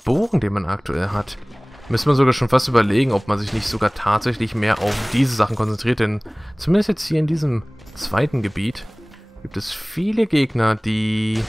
Bogen, den man aktuell hat, müsste man sogar schon fast überlegen, ob man sich nicht sogar tatsächlich mehr auf diese Sachen konzentriert, denn zumindest jetzt hier in diesem zweiten Gebiet gibt es viele Gegner, die...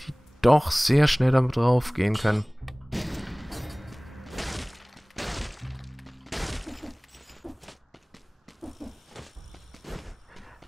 die doch sehr schnell damit draufgehen können.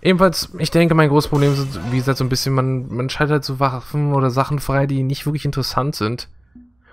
Ebenfalls, ich denke, mein großes Problem ist, wie gesagt, so ein bisschen, man, man schaltet halt so Waffen oder Sachen frei, die nicht wirklich interessant sind.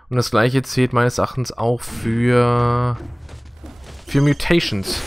Und das gleiche zählt meines Erachtens auch für für Mutations.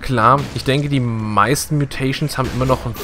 Klar, ich denke, die meisten Mutations haben immer noch einen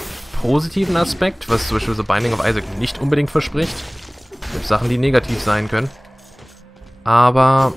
positiven Aspekt, was zum Beispiel so Binding of Isaac nicht unbedingt verspricht. Es gibt Sachen, die negativ sein können. Aber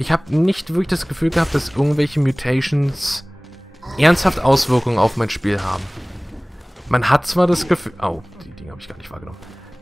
ich habe nicht wirklich das Gefühl gehabt, dass irgendwelche Mutations ernsthaft Auswirkungen auf mein Spiel haben. Man hat zwar das Gefühl... Oh, die Dinge habe ich gar nicht wahrgenommen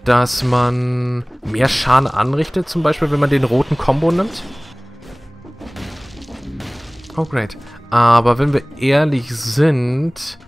dass man mehr Schaden anrichtet, zum Beispiel, wenn man den roten Combo nimmt. Oh, great. Aber wenn wir ehrlich sind,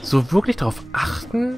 so wirklich darauf achten,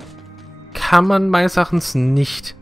kann man meines Erachtens nicht.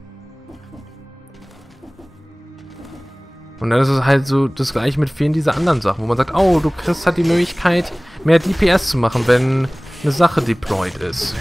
Und dann ist es halt so das gleiche mit vielen dieser anderen Sachen, wo man sagt, oh, du kriegst halt die Möglichkeit, mehr DPS zu machen, wenn eine Sache deployed ist.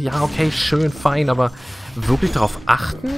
Ja, okay, schön, fein, aber wirklich darauf achten?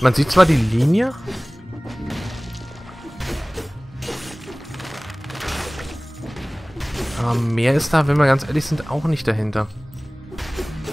Man sieht zwar die Linie, aber mehr ist da, wenn wir ganz ehrlich sind, auch nicht dahinter.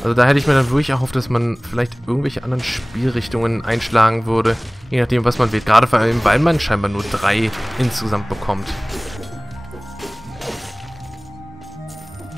Also da hätte ich mir dann wirklich erhofft, dass man vielleicht irgendwelche anderen Spielrichtungen einschlagen würde, je nachdem, was man wählt. Gerade vor allem, weil man scheinbar nur drei insgesamt bekommt.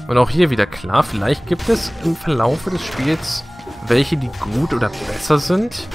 Und auch hier wieder klar, vielleicht gibt es im Verlauf des Spiels welche, die gut oder besser sind.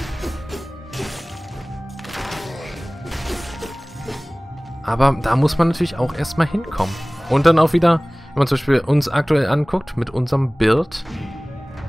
Aber da muss man natürlich auch erstmal hinkommen. Und dann auch wieder, wenn man zum Beispiel uns aktuell anguckt, mit unserem Bild,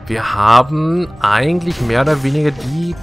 wir haben eigentlich mehr oder weniger die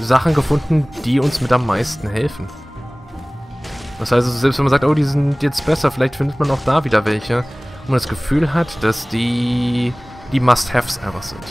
Sachen gefunden, die uns mit am meisten helfen. Das heißt, selbst wenn man sagt, oh, die sind jetzt besser, vielleicht findet man auch da wieder welche, wo man das Gefühl hat, dass die die Must-Haves einfach sind.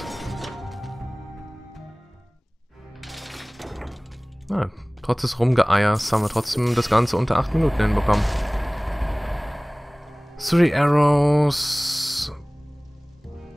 Na, trotz des Rumgeeiers haben wir trotzdem das Ganze unter 8 Minuten hinbekommen. Three Arrows...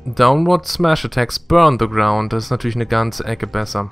Downward Smash Attacks burn the ground. Das ist natürlich eine ganze Ecke besser.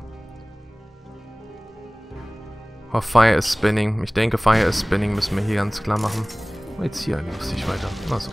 Oh, Fire is Spinning. Ich denke, Fire is Spinning müssen wir hier ganz klar machen. Jetzt hier lustig weiter. Achso.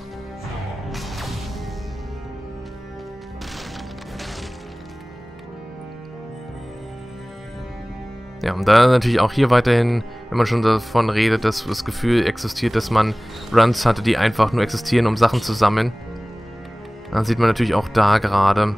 Ja, und da natürlich auch hier weiterhin, wenn man schon davon redet, dass das Gefühl existiert, dass man Runs hatte, die einfach nur existieren, um Sachen zu sammeln. Dann sieht man natürlich auch da gerade,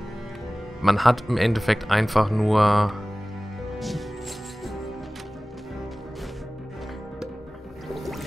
man hat im Endeffekt einfach nur...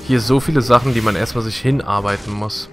Hier so viele Sachen, die man erstmal sich hinarbeiten muss.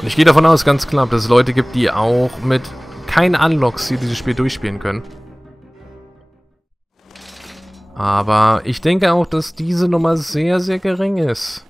Und ich gehe davon aus, ganz klar, dass es Leute gibt, die auch mit keinen Unlocks hier dieses Spiel durchspielen können. Aber ich denke auch, dass diese Nummer sehr, sehr gering ist.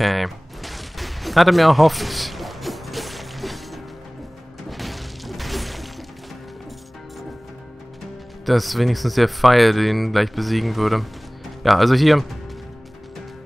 Okay. Hatte mir erhofft. Dass wenigstens der Pfeil den gleich besiegen würde. Ja, also hier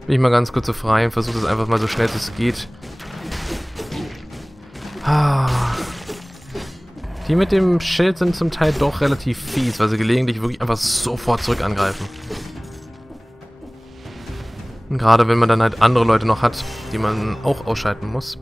bin ich mal ganz kurz so frei und versuche das einfach mal so schnell es geht. Ah. Die mit dem Schild sind zum Teil doch relativ fies, weil sie gelegentlich wirklich einfach sofort zurück angreifen. Gerade wenn man dann halt andere Leute noch hat, die man auch ausschalten muss,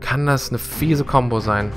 kann das eine fiese Combo sein.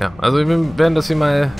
Ja, also wir werden das hier mal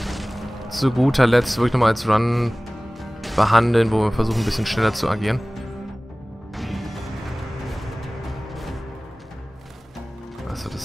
zu guter Letzt wirklich nochmal als Run behandeln, wo wir versuchen ein bisschen schneller zu agieren.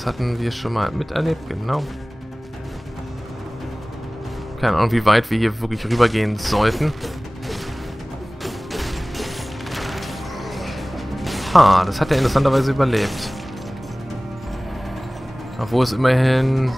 Hatten wir schon mal miterlebt, genau. Keine Ahnung, wie weit wir hier wirklich rübergehen sollten. Ha, das hat er interessanterweise überlebt. Obwohl es immerhin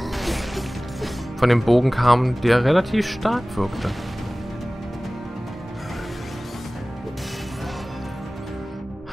von dem Bogen kam, der relativ stark wirkte.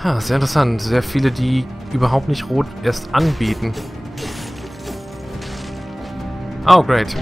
Ha, sehr interessant. Sehr viele, die überhaupt nicht rot erst anbieten. Oh, great.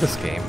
this game.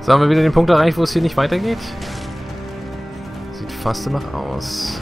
So, haben wir wieder den Punkt erreicht, wo es hier nicht weitergeht? Sieht fast danach aus.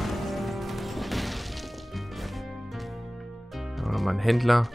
Nochmal ein Händler.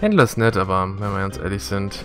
Händler ist nett, aber wenn wir ganz ehrlich sind,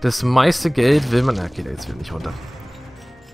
das meiste Geld will man... Geht jetzt wieder nicht runter.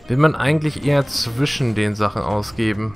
Will man eigentlich eher zwischen den Sachen ausgeben.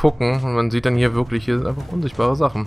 Gucken und man sieht dann hier wirklich, hier sind einfach unsichtbare Sachen.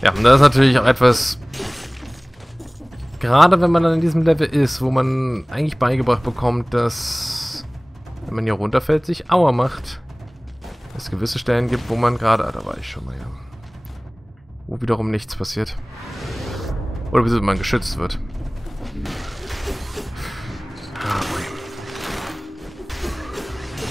Ja, und das ist natürlich auch etwas... Gerade wenn man dann in diesem Level ist, wo man eigentlich beigebracht bekommt, dass... Wenn man hier runterfällt, sich Aua macht. Es gewisse Stellen gibt, wo man gerade... Ah, da war ich schon mal, ja. Wo wiederum nichts passiert. Oder bis man geschützt wird.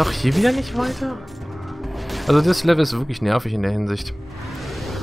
Doch, hier wieder nicht weiter? Also das Level ist wirklich nervig in der Hinsicht.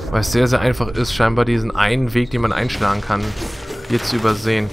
Weil es sehr, sehr einfach ist, scheinbar diesen einen Weg, den man einschlagen kann, hier zu übersehen.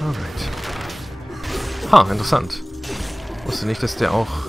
Alright. Ha, interessant. Wusste nicht, dass der auch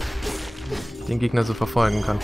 den Gegner so verfolgen kann.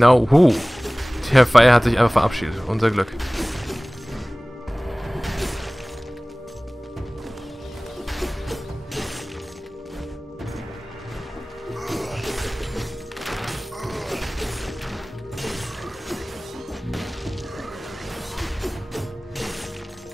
No, hu. Der Pfeil hat sich einfach verabschiedet. Unser Glück.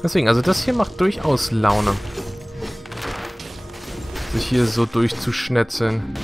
Deswegen, also das hier macht durchaus Laune. Sich hier so durchzuschnetzeln.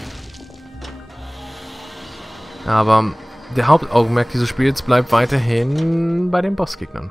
Aber der Hauptaugenmerk dieses Spiels bleibt weiterhin bei den Bossgegnern.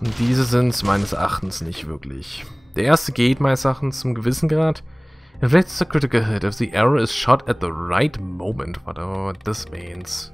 Und diese sind es meines Erachtens nicht wirklich. Der erste geht meines Erachtens zum gewissen Grad. Inflicts a critical hit if the arrow is shot at the right moment. Whatever this means.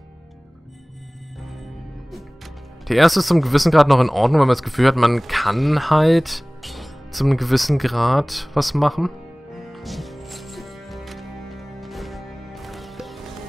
Der erste ist zum gewissen Grad noch in Ordnung, weil man das Gefühl hat, man kann halt zum gewissen Grad was machen.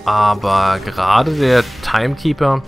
Aber gerade der Timekeeper...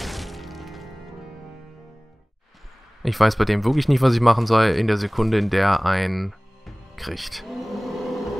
Ich weiß bei dem wirklich nicht, was ich machen soll in der Sekunde, in der ein kriegt.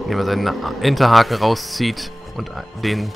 Indem er seinen Enterhaken rauszieht und den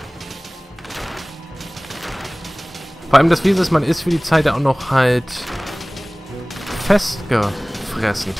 vor allem das Fiese ist, man ist für die Zeit auch noch halt festgefressen.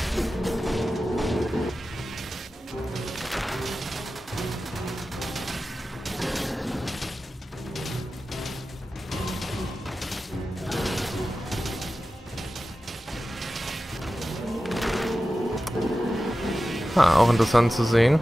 Auch interessant zu sehen.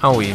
Aui.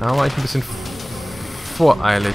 Da war ich ein bisschen voreilig.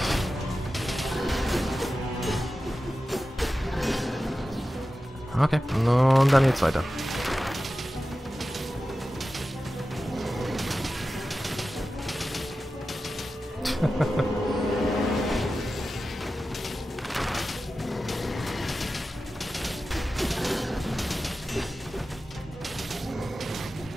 Okay, und dann geht's weiter.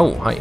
Wow, hi.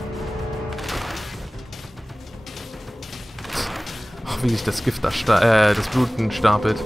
Ach, wie sich das Gift da äh, das Bluten stapelt.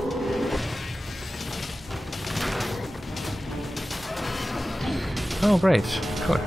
Oh, great. Cool.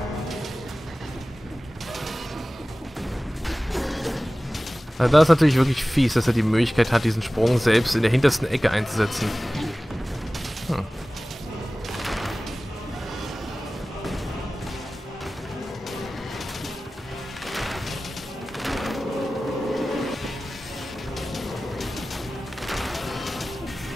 Also da ist natürlich wirklich fies, dass er die Möglichkeit hat, diesen Sprung selbst in der hintersten Ecke einzusetzen.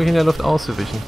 Ich wirklich in der Luft ausgewichen.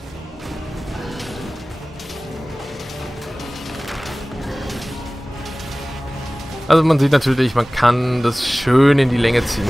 Also man sieht natürlich, man kann das schön in die Länge ziehen.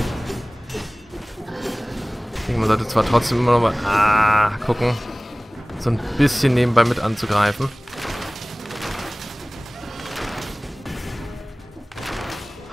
Man sollte zwar trotzdem immer noch mal ah, gucken, so ein bisschen nebenbei mit anzugreifen.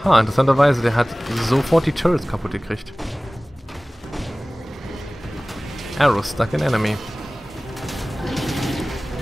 Ha, interessanterweise, der hat sofort die Turrets kaputt gekriegt. Arrow stuck in enemy.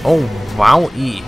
Oh, wow, i.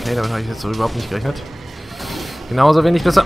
Okay, damit habe ich jetzt so überhaupt nicht gerechnet. Genauso wenig besser.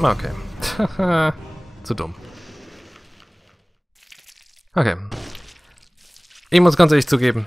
Okay. Zu dumm. Okay. Ich muss ganz ehrlich zugeben,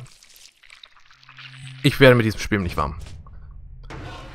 ich werde mit diesem Spiel nicht warm.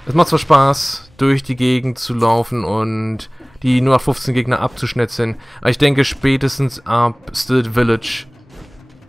Es macht zwar Spaß, durch die Gegend zu laufen und die nur 15 Gegner abzuschnetzeln. Aber ich denke spätestens ab Stilt Village,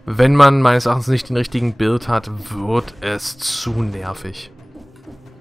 wenn man meines Erachtens nicht den richtigen Bild hat, wird es zu nervig.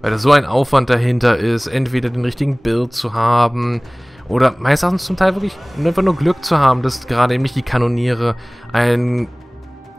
Weil da so ein Aufwand dahinter ist, entweder den richtigen Bild zu haben oder meines Erachtens zum Teil wirklich einfach nur Glück zu haben, dass gerade eben nicht die Kanoniere ein...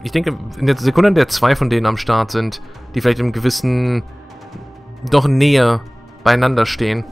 Ich denke, in der Sekunde, in der zwei von denen am Start sind, die vielleicht im gewissen... doch näher beieinander stehen,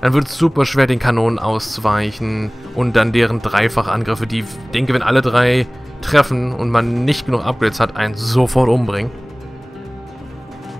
dann wird es super schwer, den Kanonen auszuweichen und dann deren Dreifachangriffe, die, denke, wenn alle drei treffen und man nicht genug Upgrades hat, einen sofort umbringen.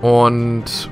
Und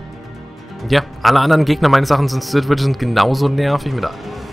ja, alle anderen Gegner meines Erachtens sind, sind genauso nervig, mit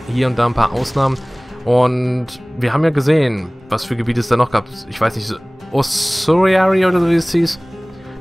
hier und da ein paar Ausnahmen. Und wir haben ja gesehen, was für Gebiete es da noch gab. Ich weiß nicht, Osuriari oder so wie es hieß.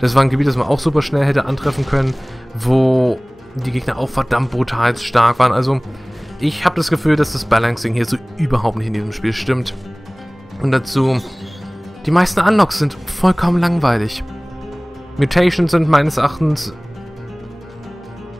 Das war ein Gebiet, das man auch super schnell hätte antreffen können, wo die Gegner auch verdammt brutal stark waren. Also, ich habe das Gefühl, dass das Balancing hier so überhaupt nicht in diesem Spiel stimmt. Und dazu, die meisten Unlocks sind vollkommen langweilig. Mutations sind meines Erachtens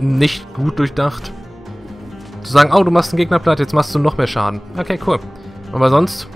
nicht gut durchdacht. Zu sagen, oh, du machst einen Gegner platt, jetzt machst du noch mehr Schaden. Okay, cool. Aber sonst,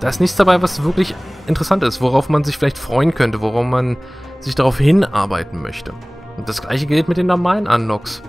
da ist nichts dabei, was wirklich interessant ist, worauf man sich vielleicht freuen könnte, worauf man sich darauf hinarbeiten möchte. Und das gleiche gilt mit den normalen Unlocks.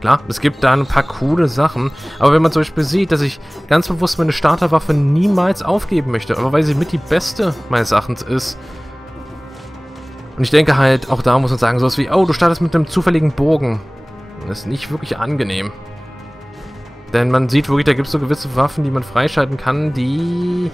Klar, es gibt da ein paar coole Sachen, aber wenn man zum Beispiel sieht, dass ich ganz bewusst meine Starterwaffe niemals aufgeben möchte, aber weil sie mit die beste meines Erachtens ist, und ich denke halt, auch da muss man sagen, sowas wie, oh, du startest mit einem zufälligen Bogen. Das ist nicht wirklich angenehm. Denn man sieht wirklich, da gibt es so gewisse Waffen, die man freischalten kann, die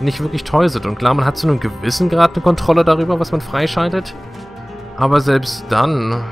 nicht wirklich toll sind. Und klar, man hat zu einem gewissen Grad eine Kontrolle darüber, was man freischaltet. Aber selbst dann...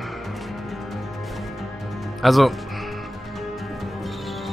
Also...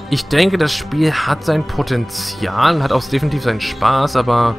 Ich denke, das Spiel hat sein Potenzial hat auch definitiv seinen Spaß, aber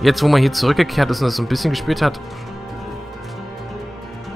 jetzt, wo man hier zurückgekehrt ist und es so ein bisschen gespielt hat,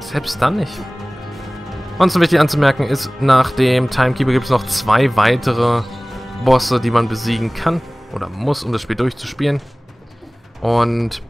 selbst dann nicht. Und so wichtig anzumerken ist, nach dem Timekeeper gibt es noch zwei weitere Bosse, die man besiegen kann oder muss, um das Spiel durchzuspielen. Und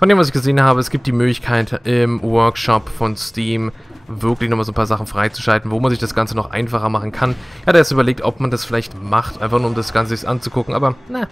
von dem, was ich gesehen habe, es gibt die Möglichkeit im Workshop von Steam wirklich nochmal so ein paar Sachen freizuschalten, wo man sich das Ganze noch einfacher machen kann. Ich hatte erst überlegt, ob man das vielleicht macht, einfach nur um das Ganze sich anzugucken, aber na,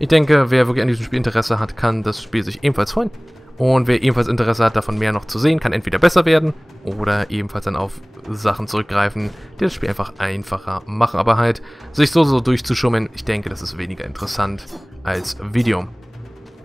ich denke, wer wirklich an diesem Spiel Interesse hat, kann das Spiel sich ebenfalls freuen. Und wer ebenfalls Interesse hat, davon mehr noch zu sehen, kann entweder besser werden oder ebenfalls dann auf Sachen zurückgreifen, die das Spiel einfach einfacher machen. Aber halt, sich so so durchzuschummeln, ich denke, das ist weniger interessant als Video.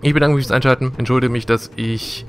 Ich bedanke mich fürs Einschalten, entschuldige mich, dass ich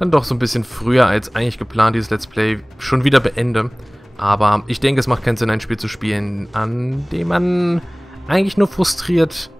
dann doch so ein bisschen früher als eigentlich geplant dieses Let's Play schon wieder beende. Aber ich denke, es macht keinen Sinn, ein Spiel zu spielen, an dem man eigentlich nur frustriert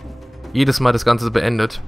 jedes Mal das Ganze beendet.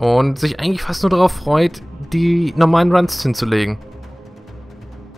Und sich eigentlich fast nur darauf freut, die normalen Runs hinzulegen.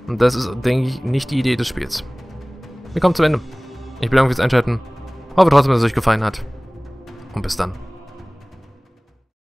Und das ist, denke ich, nicht die Idee des Spiels. Wir kommen zum Ende. Ich bedanke mich fürs Einschalten. Hoffe trotzdem, dass es euch gefallen hat. Und bis dann.